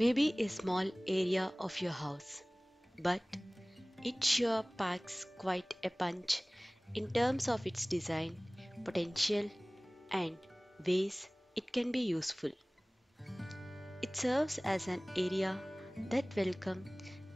Maybe a small area of your house, but it sure packs quite a punch in terms of its design, potential, and ways it can be useful. It serves as an area that welcomes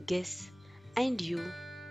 guests and you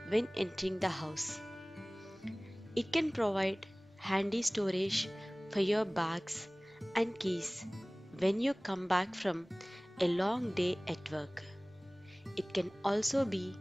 when entering the house. It can provide handy storage for your bags and keys when you come back from a long day at work. It can also be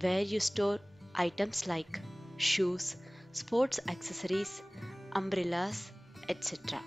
where you store items like shoes, sports accessories, umbrellas, etc.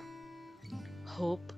Hope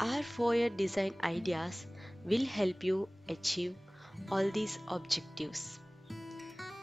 our foyer design ideas will help you achieve all these objectives.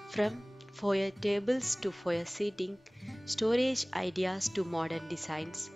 From foyer tables to foyer seating, storage ideas to modern designs,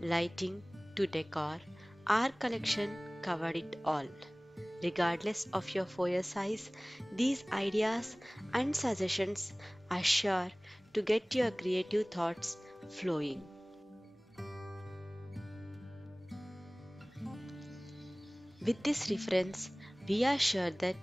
lighting to decor, our collection covered it all. Regardless of your foyer size, these ideas and suggestions are sure to get your creative thoughts flowing. With this reference, we are sure that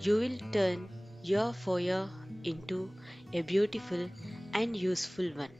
you will turn your foyer into a beautiful and useful one.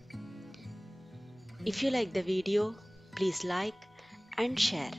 If you like the video, please like and share.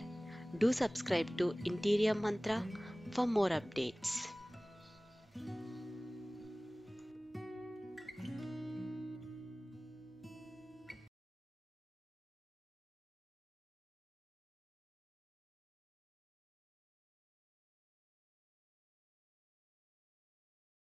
Do subscribe to Interior Mantra for more updates.